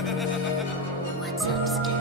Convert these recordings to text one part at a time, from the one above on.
What's up, Skinny?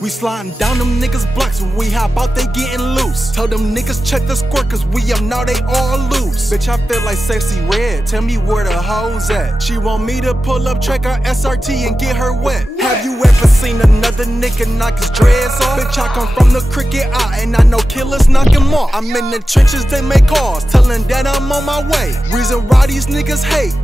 We sliding down them niggas blocks when we hop out, they getting loose. Tell them niggas check the squirt, cause we up now, they all loose. Bitch, I feel like sexy red. Tell me where the hoes at. She want me to pull up, check our SRT and get her wet. Have you ever seen another nigga knock his dreads off? Bitch, I come from the cricket eye, and I know killers knock him off. I'm in the trenches, they make calls, telling that I'm on my way. Reason why these niggas hate,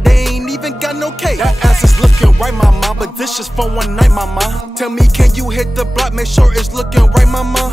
they ain't even got no cake. That ass is looking right, mama, but this just for one night, mama. Tell me, can you hit the block? Make sure it's looking right, mama.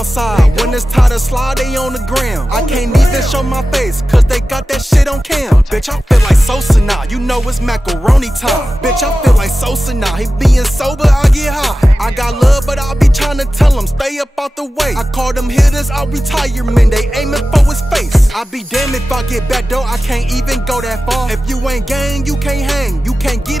When it's time to slide, they on the ground. I can't even show my face, cause they got that shit on cam. Bitch, I feel like Sosa now. You know it's macaroni time. Bitch, I feel like Sosa now. He being sober, I get high. I got love, but I be trying to tell him, stay up out the way. I call them hitters out retirement. They aiming for his face. I be damned if I get back though. I can't even go that far. If you ain't gang, you can't hang. You can't get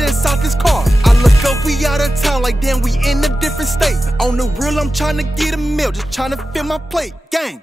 inside this car. I look up, we out of town, like damn, we in a different state. On the real, I'm trying to get a meal, just trying to fill my plate. Gang.